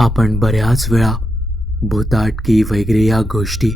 आपण बऱ्याच वेळा भूताटकी वगैरे या गोष्टी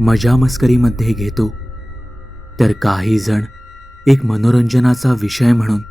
मजा मस्करीमध्ये घेतो. तर काही जण एक मनोरंजनाचा विषय म्हणून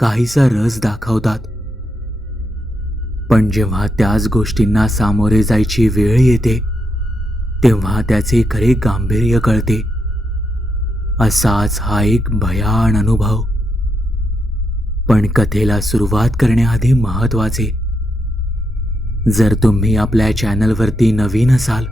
काहीसा रस दाखवतात. पण जेव्हा त्याच गोष्टींना सामोरे जायची वेळ येते तेव्हा त्याचे खरे गांभीर्य कळते. असाच हा एक भयान अनुभव. पण कथेला सुरुवात करण्याआधी महत्त्वाचे जर तुम्ही आपल्या चॅनलवरती नवीन असाल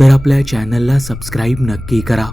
तर आपल्या चॅनलला सबस्क्राईब नक्की करा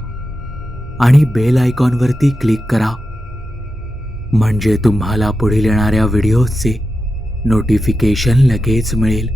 आणि बेल आयकॉनवरती क्लिक करा. म्हणजे तुम्हाला पुढील येणाऱ्या व्हिडिओजचे नोटिफिकेशन लगेच मिळेल.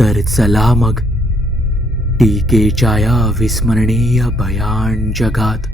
तर चला मग टीकेच्या या अविस्मरणीय भयान जगात.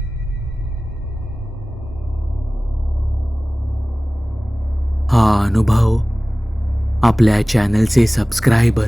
हा अनुभव आपल्या चॅनलचे सबस्क्रायबर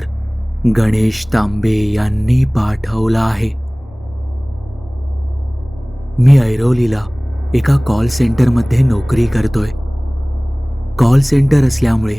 गणेश तांबे यांनी पाठवला आहे. मी ऐरोलीला एका कॉल सेंटरमध्ये नोकरी करतोय. कॉल सेंटर असल्यामुळे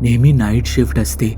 नेहमी नाईट शिफ्ट असते.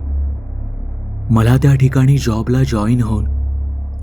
मला त्या ठिकाणी जॉबला जॉईन होऊन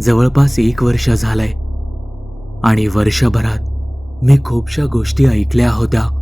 जवळपास एक वर्ष झालंय. आणि वर्षभरात मी खूपशा गोष्टी ऐकल्या होत्या.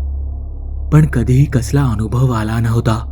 पण कधीही कसला अनुभव आला नव्हता.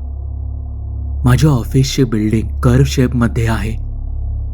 माझ्या ऑफिसची बिल्डिंग कर्व शेपमध्ये आहे.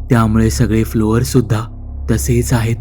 त्यामुळे सगळे फ्लोअरसुद्धा तसेच आहेत.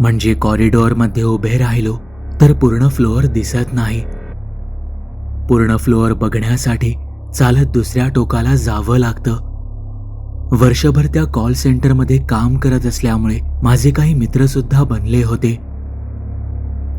म्हणजे कॉरिडॉरमध्ये उभे राहिलो तर पूर्ण फ्लोअर दिसत नाही. पूर्ण फ्लोअर बघण्यासाठी चालत दुसऱ्या टोकाला जावं लागतं. वर्षभर त्या कॉल सेंटरमध्ये काम करत असल्यामुळे माझे काही मित्रसुद्धा बनले होते.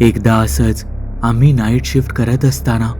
एकदा असंच आम्ही नाईट शिफ्ट करत असताना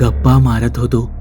गप्पा मारत होतो.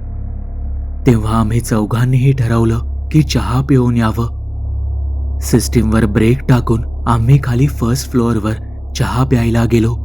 तेव्हा आम्ही चौघांनीही ठरवलं की चहा पिऊन यावं. सिस्टीमवर ब्रेक टाकून आम्ही खाली फर्स्ट फ्लोअरवर चहा प्यायला गेलो.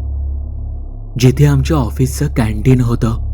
जिथे आमच्या ऑफिसचं कॅन्टीन होतं.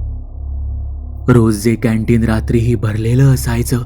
रोज जे कॅन्टीन रात्रीही भरलेलं असायचं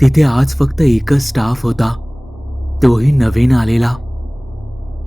तिथे आज फक्त एकच स्टाफ होता. तोही नवीन आलेला.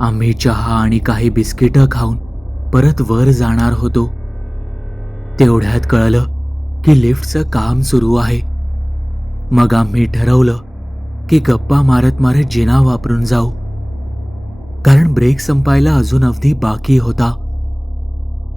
आम्ही चहा आणि काही बिस्किटं खाऊन परत वर जाणार होतो. तेवढ्यात कळलं की लिफ्टचं काम सुरू आहे. मग आम्ही ठरवलं की गप्पा मारत मारत जिना वापरून जाऊ. कारण ब्रेक संपायला अजून अवधी बाकी होता.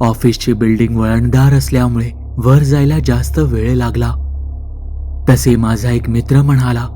ऑफिसची बिल्डिंग वळणदार असल्यामुळे वर जायला जास्त वेळ लागला. तसे माझा एक मित्र म्हणाला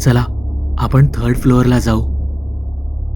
चला आपण थर्ड फ्लोअरला जाऊ.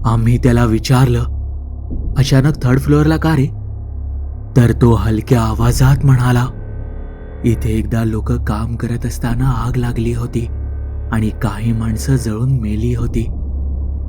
आम्ही त्याला विचारलं अचानक थर्ड फ्लोअरला का रे? तर तो हलक्या आवाजात म्हणाला इथे एकदा लोक काम करत असताना आग लागली होती आणि काही माणसं जळून मेली होती.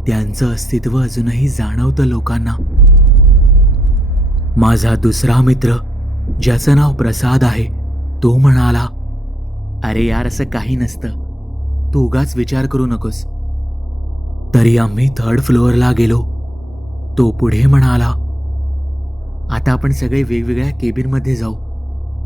त्यांचं अस्तित्व अजूनही जाणवतं लोकांना. माझा दुसरा मित्र ज्याचं नाव प्रसाद आहे तो म्हणाला अरे यार असं काही नसतं. तू उगाच विचार करू नकोस. तरी आम्ही थर्ड फ्लोअरला गेलो. तो पुढे म्हणाला आता आपण सगळे वेगवेगळ्या केबिनमध्ये जाऊ.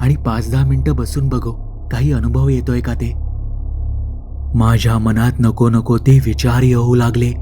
आणि पाच दहा मिनिटं बसून बघू काही अनुभव येतोय का ते? माझ्या मनात नको नको ते विचार येऊ लागले.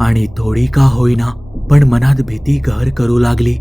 आणि थोडी का होईना पण मनात भीती घर करू लागली.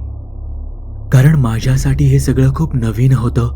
कारण माझ्यासाठी हे सगळं खूप नवीन होतं.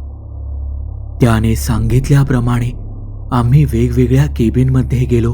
त्याने सांगितल्याप्रमाणे आम्ही वेगवेगळ्या केबिनमध्ये गेलो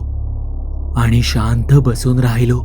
आणि शांत बसून राहिलो.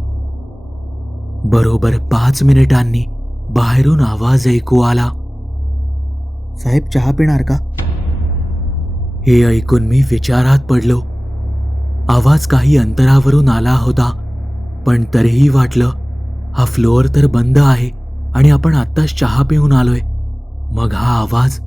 बरोबर पाच मिनिटांनी बाहेरून आवाज ऐकू आला. साहेब चहा पिणार का? हे ऐकून मी विचारात पडलो. आवाज काही अंतरावरून आला होता पण तरीही वाटलं हा फ्लोअर तर बंद आहे आणि आपण आत्ताच चहा पिऊन आलोय. मग हा आवाज?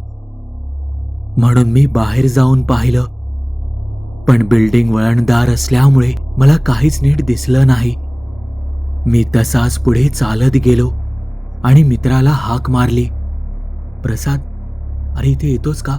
म्हणून मी बाहेर जाऊन पाहिलं. पण बिल्डिंग वळणदार असल्यामुळे मला काहीच नीट दिसलं नाही. मी तसाच पुढे चालत गेलो आणि मित्राला हाक मारली. प्रसाद अरे इथे येतोच का?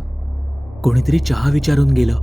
कोणीतरी चहा विचारून गेलं.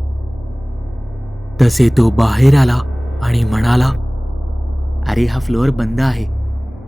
तसे तो बाहेर आला आणि म्हणाला अरे हा फ्लोअर बंद आहे.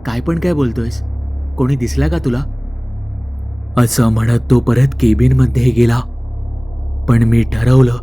काय पण काय बोलतोयस? कोणी दिसला का तुला? असं म्हणत तो परत केबिनमध्ये गेला. पण मी ठरवलं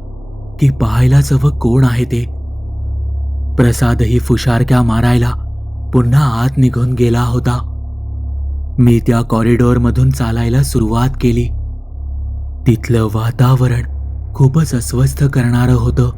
की पाहायलाच हवं कोण आहे ते. प्रसादही फुशारक्या मारायला पुन्हा आत निघून गेला होता. मी त्या कॉरिडॉरमधून चालायला सुरुवात केली. तिथलं वातावरण खूपच अस्वस्थ करणारं होतं.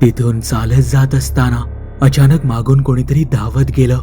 तिथून चालत जात असताना अचानक मागून कोणीतरी धावत गेलं.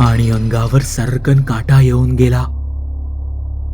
आणि अंगावर सरकन काटा येऊन गेला.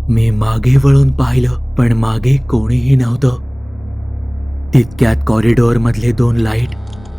मी मागे वळून पाहिलं पण मागे कोणीही नव्हतं. तितक्यात कॉरिडॉर मधले दोन लाइट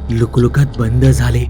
लुकलुकत बंद झाले.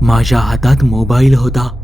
माझ्या हातात मोबाईल होता.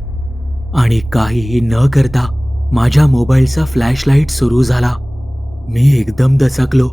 आणि काहीही न करता माझ्या मोबाईलचा फ्लॅशलाईट सुरू झाला. मी एकदम दचकलो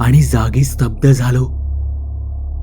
आणि जागी स्तब्ध झालो.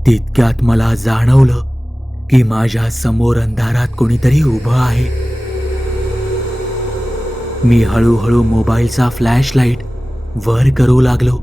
तितक्यात मला जाणवलं की माझ्यासमोर अंधारात कोणीतरी उभं आहे. मी हळूहळू मोबाईलचा फ्लॅश लाइट वर करू लागलो.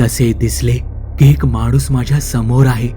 तसे दिसले की एक माणूस माझ्यासमोर आहे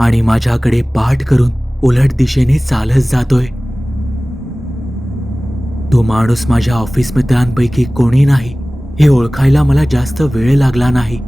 आणि माझ्याकडे पाठ करून उलट दिशेने चालत जातोय. तो माणूस माझ्या ऑफिस मित्रांपैकी कोणी नाही हे ओळखायला मला जास्त वेळ लागला नाही.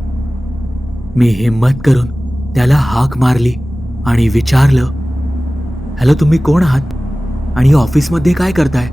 मी हिंमत करून त्याला हाक मारली आणि विचारलं हॅलो तुम्ही कोण आहात? आणि ऑफिसमध्ये काय करताय?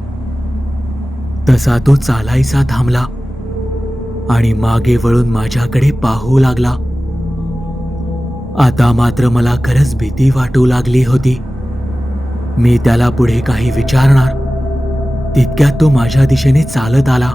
तसा तो चालायचा थांबला आणि मागे वळून माझ्याकडे पाहू लागला. आता मात्र मला खरंच भीती वाटू लागली होती. मी त्याला पुढे काही विचारणार तितक्यात तो माझ्या दिशेने चालत आला.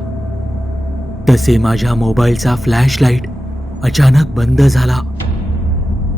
तसे माझ्या मोबाईलचा फ्लॅश लाइट अचानक बंद झाला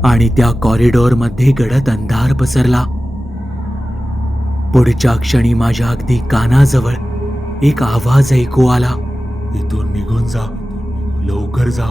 आणि त्या कॉरिडॉरमध्ये गडद अंधार पसरला. पुढच्या क्षणी माझ्या अगदी कानाजवळ एक आवाज ऐकू आला. इथून निघून जा. लवकर जा.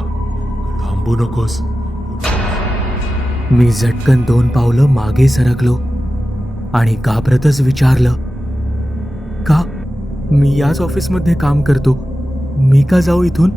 थांबू नकोस. मी झटकन दोन पावलं मागे सरकलो आणि घाबरतच विचारलं का मी याच ऑफिसमध्ये काम करतो. मी का जाऊ इथून?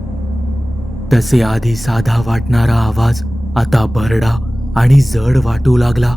तसे आधी साधा वाटणारा आवाज आता भरडा आणि जड वाटू लागला.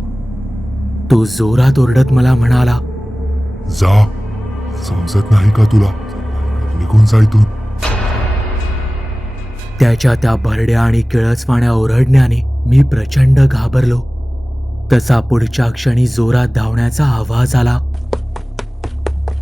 तो जोरात ओरडत मला म्हणाला जा. समजत नाही का तुला? निघून जा इथून. त्याच्या त्या भरड्या आणि किळसवाण्या ओरडण्याने मी प्रचंड घाबरलो. तसा पुढच्या क्षणी जोरात धावण्याचा आवाज आला.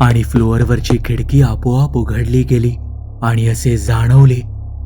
आणि फ्लोअरवरची खिडकी आपोआप उघडली गेली आणि असे जाणवले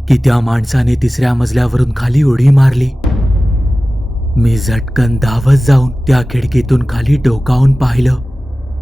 की त्या माणसाने तिसऱ्या मजल्यावरून खाली उडी मारली. मी झटकन धावत जाऊन त्या खिडकीतून खाली डोकावून पाहिलं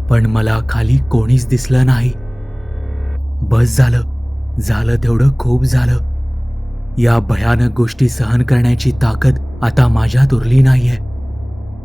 पण मला खाली कोणीच दिसलं नाही. बस झालं झालं तेवढं खूप झालं. या भयानक गोष्टी सहन करण्याची ताकद आता माझ्यात उरली नाहीये.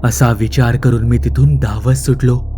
असा विचार करून मी तिथून धावत सुटलो.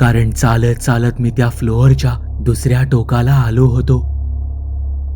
कारण चालत चालत मी त्या फ्लोअरच्या दुसऱ्या टोकाला आलो होतो.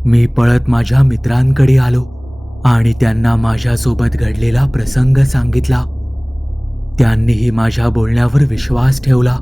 मी पळत माझ्या मित्रांकडे आलो आणि त्यांना माझ्यासोबत घडलेला प्रसंग सांगितला. त्यांनीही माझ्या बोलण्यावर विश्वास ठेवला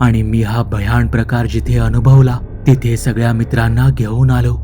आणि मी हा भयान प्रकार जिथे अनुभवला तिथे सगळ्या मित्रांना घेऊन आलो.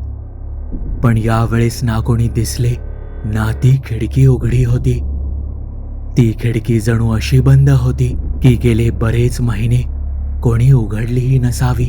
पण यावेळेस ना कोणी दिसले ना ती खिडकी उघडी होती. ती खिडकी जणू अशी बंद होती की गेले बरेच महिने कोणी उघडलीही नसावी.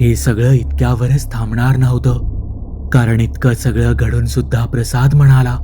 हे सगळं इतक्यावरच थांबणार नव्हतं कारण इतकं सगळं घडून सुद्धा प्रसाद म्हणाला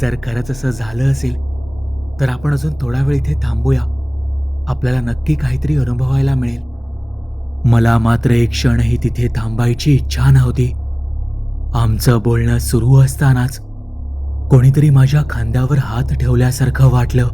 जर खरंच असं झालं असेल तर आपण अजून थोडा वेळ इथे थांबूया. आपल्याला नक्की काहीतरी अनुभवायला मिळेल. मला मात्र एक क्षणही तिथे थांबायची इच्छा नव्हती. आमचं बोलणं सुरू असतानाच कोणीतरी माझ्या खांद्यावर हात ठेवल्यासारखं वाटलं.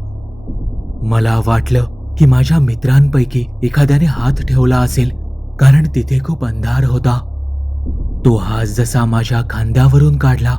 मला वाटलं की माझ्या मित्रांपैकी एखाद्याने हात ठेवला असेल कारण तिथे खूप अंधार होता. तो हात जसा माझ्या खांद्यावरून काढला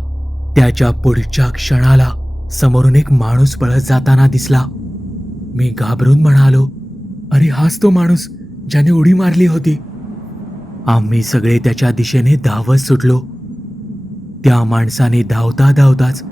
त्याच्या पुढच्या क्षणाला समोरून एक माणूस पळत जाताना दिसला. मी घाबरून म्हणालो अरे हाच तो माणूस ज्याने उडी मारली होती. आम्ही सगळे त्याच्या दिशेने धावत सुटलो. त्या माणसाने धावता धावताच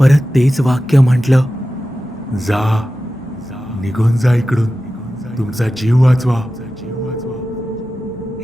परत तेच वाक्य म्हटलं जा निघून जा इकडून. तुमचा जीव वाचवा.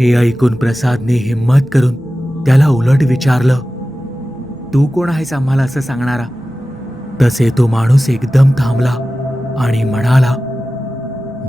हे ऐकून प्रसादने हिंमत करून त्याला उलट विचारलं तू कोण आहेस आम्हाला असं सांगणारा? तसे तो माणूस एकदम थांबला आणि म्हणाला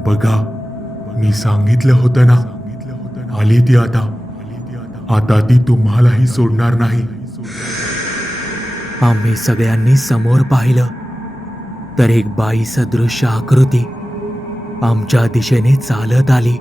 बघा मी सांगितलं होतं ना आली ती आता. आता ती तुम्हालाही सोडणार नाही. आम्ही सगळ्यांनी समोर पाहिलं. तर एक बाई सदृश आकृती आमच्या दिशेने चालत आली.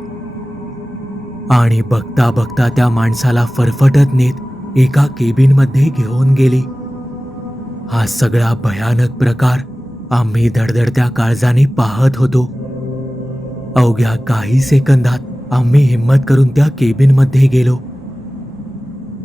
आणि बघता बघता त्या माणसाला फरफटत नेत एका केबिनमध्ये घेऊन गेली. हा सगळा भयानक प्रकार आम्ही धडधडत्या काळजाने पाहत होतो. अवघ्या काही सेकंदात आम्ही हिंमत करून त्या केबिनमध्ये गेलो.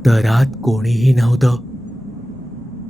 तर आत कोणीही नव्हतं.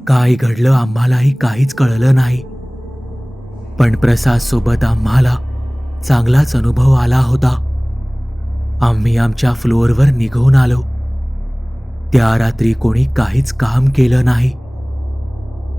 काय घडलं आम्हालाही काहीच कळलं नाही. पण प्रसाद सोबत आम्हाला चांगलाच अनुभव आला होता. आम्ही आमच्या फ्लोअरवर निघून आलो. त्या रात्री कोणी काहीच काम केलं नाही.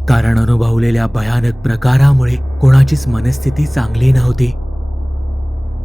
कारण अनुभवलेल्या भयानक प्रकारामुळे कोणाचीच मनस्थिती चांगली नव्हती.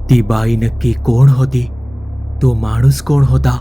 ती बाई नक्की कोण होती? तो माणूस कोण होता?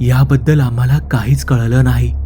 याबद्दल आम्हाला काहीच कळलं नाही.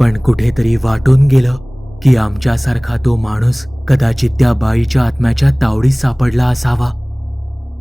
पण कुठेतरी वाटून गेलं की आमच्यासारखा तो माणूस कदाचित त्या बाईच्या आत्म्याच्या तावडीत सापडला असावा.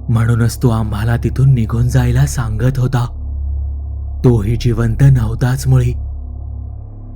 म्हणूनच तो आम्हाला तिथून निघून जायला सांगत होता. तोही जिवंत नव्हताच मुळी.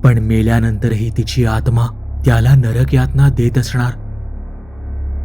पण मेल्यानंतरही तिची आत्मा त्याला नरक यातना देत असणार.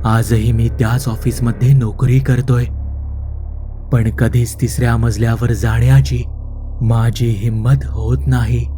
आजही मी त्याच ऑफिसमध्ये नोकरी करतोय. पण कधीच तिसऱ्या मजल्यावर जाण्याची माझी हिंमत होत नाही.